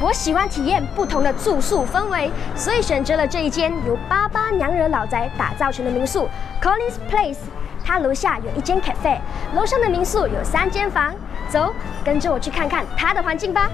我喜欢体验不同的住宿氛围，所以选择了这一间由巴巴娘惹老宅打造成的民宿 Collins Place。它楼下有一间 cafe，楼上的民宿有三间房。走，跟着我去看看它的环境吧。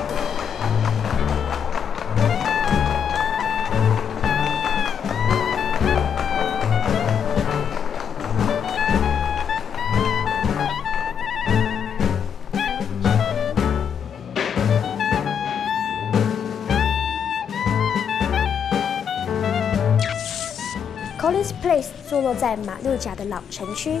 Collins Place 坐落在马六甲的老城区，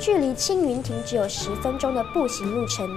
距离青云亭只有十分钟的步行路程，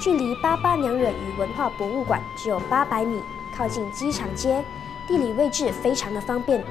距离八八娘惹与文化博物馆只有八百米，靠近机场街，地理位置非常的方便。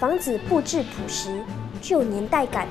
房子布置朴实，具有年代感，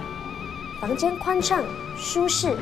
房间宽敞舒适，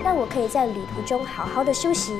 让我可以在旅途中好好的休息。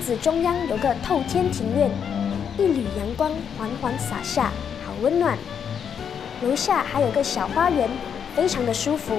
子中央有个透天庭院，一缕阳光缓缓洒下，好温暖。楼下还有个小花园，非常的舒服。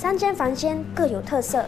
三间房间各有特色，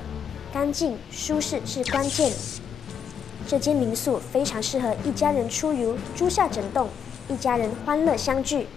干净舒适是关键。这间民宿非常适合一家人出游，租下整栋，一家人欢乐相聚。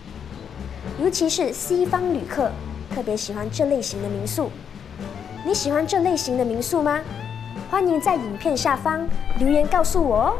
尤其是西方旅客特别喜欢这类型的民宿。你喜欢这类型的民宿吗？欢迎在影片下方留言告诉我哦。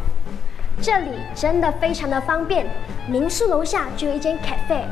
这里真的非常的方便，民宿楼下就有一间 cafe，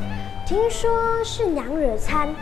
听说是娘惹餐。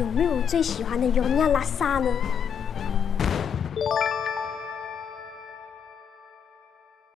有没有最喜欢的尤尼亚拉萨呢？